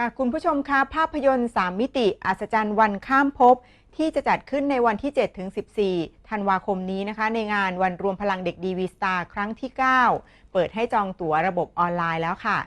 ค่ะคุณผู้ชมคะภาพยนตร์ 3 มิติอัศจรรย์วันข้ามภพที่จะจัดขึ้นในวันที่ 7 ถึง 14 ธันวาคมนี้นะคะ ในงานวันรวมพลังเด็กดีวีสตาร์ครั้งที่ 9 เปิดให้จองตั๋วระบบออนไลน์แล้วค่ะ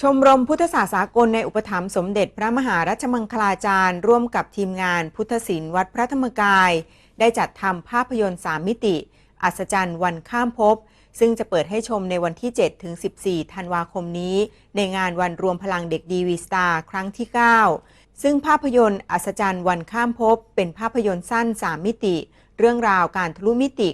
ชมรมพุทธศาสสากลในอุปถัมภ์สมเด็จพระมหารัชมังคลาจารย์ ร่วมกับทีมงานพุทธศิลป์วัดพระธรรมกาย ได้จัดทำภาพยนตร์ 3 มิติ อัศจรรย์วันข้ามภพ ซึ่งจะเปิดให้ชมในวันที่ 7 ถึง 14 ธันวาคมนี้ ในงานวันรวมพลังเด็กดีวีสตาร์ครั้งที่ 9 ซึ่งภาพยนตร์อัศจรรย์วันข้ามภพเป็นภาพยนตร์สั้น 3 มิติ เรื่องราวการทะลุมิติ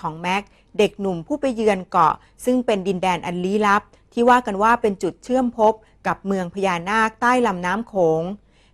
ของแม็ก เด็กหนุ่มผู้ไปเยือนเกาะ ซึ่งเป็นดินแดนอันลี้ลับ ที่ว่ากันว่าเป็นจุดเชื่อมภพกับเมืองพญานาคใต้ลำน้ำโขง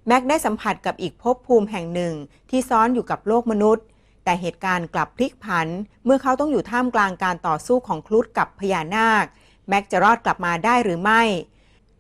แม็กได้สัมผัสกับอีกภพภูมิแห่งหนึ่งที่ซ้อนอยู่กับโลกมนุษย์ แต่เหตุการณ์กลับพลิกผัน เมื่อเขาต้องอยู่ท่ามกลางการต่อสู้ของครุฑกับพญานาค แม็กจะรอดกลับมาได้หรือไม่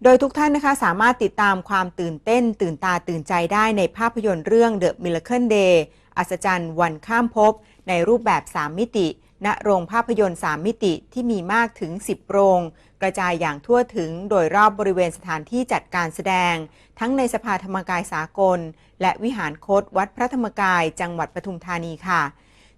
โดยทุกท่านนะคะสามารถติดตามความตื่นเต้น ตื่นตาตื่นใจได้ในภาพยนตร์เรื่อง The Miracle Day อัศจรรย์วันข้ามภพในรูปแบบ 3 มิติ ณโรงภาพยนตร์ 3 มิติที่มีมากถึง 10 โรง กระจายอย่างทั่วถึงโดยรอบบริเวณสถานที่จัดการแสดง ทั้งในสภาธรรมกายสากล และวิหารโคตวัดพระธรรมกายจังหวัดปทุมธานีค่ะ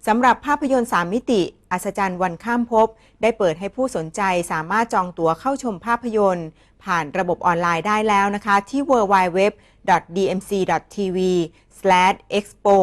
สำหรับภาพยนตร์ 3 มิติ อัศจรรย์วันข้ามภพได้เปิดให้ผู้สนใจสามารถจองตั๋วเข้าชมภาพยนตร์ ผ่านระบบออนไลน์ได้แล้วนะคะที่ www.dmc.tv/expo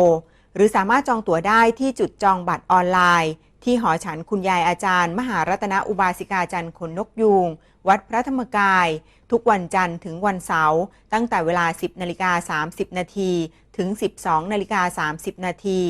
หรือสามารถจองตั๋วได้ที่จุดจองบัตรออนไลน์ ที่หอฉันคุณยายอาจารย์ มหารัตนอุบาสิกาจันทร์ขนนกยูง วัดพระธรรมกาย ทุกวันจันทร์ถึงวันเสาร์ตั้งแต่เวลา 10นาฬิกา30นาทีถึง 12นาฬิกา30นาที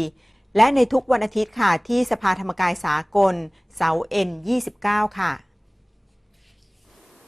และในทุกวันอาทิตย์ค่ะที่สภาธรรมกายสากล เสาเอ็น29 ค่ะ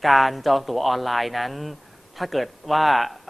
การจองตั๋วออนไลน์นั้น ถ้าเกิดว่า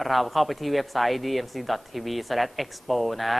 เราเข้าไปที่เว็บไซต์ dmc.tv/expo นะ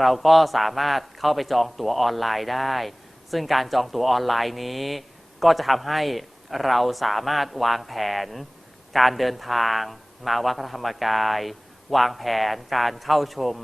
เราก็สามารถเข้าไปจองตั๋วออนไลน์ได้ ซึ่งการจองตั๋วออนไลน์นี้ ก็จะทำให้เราสามารถวางแผน การเดินทางมาวัดพระธรรมกาย วางแผนการเข้าชม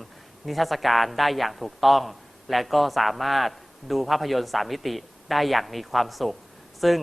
นิทรรศการได้อย่างถูกต้อง และก็สามารถดูภาพยนตร์สามมิติได้อย่างมีความสุข ซึ่ง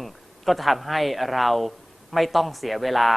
ก็จะทำให้เราไม่ต้องเสียเวลา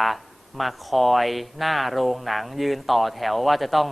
มาคอยหน้าโรงหนังยืนต่อแถวว่าจะต้อง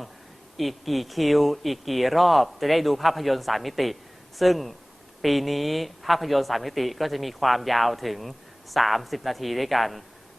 อีกกี่คิว อีกกี่รอบจะได้ดูภาพยนตร์สามมิติ ซึ่ง ปีนี้ภาพยนตร์สามมิติก็จะมีความยาวถึง 30 นาทีด้วยกัน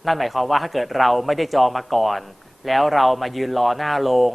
นั่นหมายความว่าถ้าเกิดเราไม่ได้จองมาก่อน แล้วเรามายืนรอหน้าโรง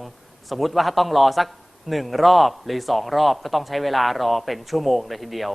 สมมุติว่าถ้าต้องรอสักหนึ่งรอบหรือ 2 รอบก็ต้องใช้เวลารอเป็นชั่วโมงเลยทีเดียว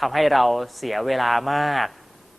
ทำให้เราเสียเวลามาก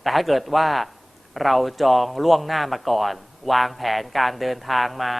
แต่ถ้าเกิดว่าเราจองล่วงหน้ามาก่อน วางแผนการเดินทางมา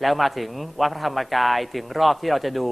แล้วมาถึงวัดพระธรรมกายถึงรอบที่เราจะดู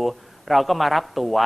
เราก็มารับตั๋ว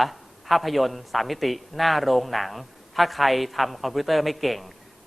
ภาพยนตร์สามมิติหน้าโรงหนัง ถ้าใครทำคอมพิวเตอร์ไม่เก่ง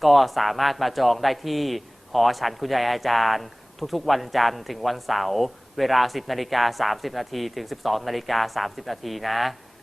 ก็สามารถมาจองได้ที่หอฉันคุณยายอาจารย์ ทุกๆ วันจันทร์ถึงวันเสาร์เวลา 10นาฬิกา30นาทีถึง 12นาฬิกา30นาทีนะ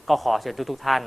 ก็ขอเชิญทุกๆท่าน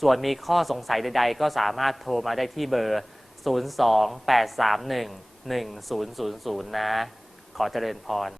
ส่วนมีข้อสงสัยใดๆ ก็สามารถโทรมาได้ที่เบอร์ 028311000 นะ ขอเจริญพร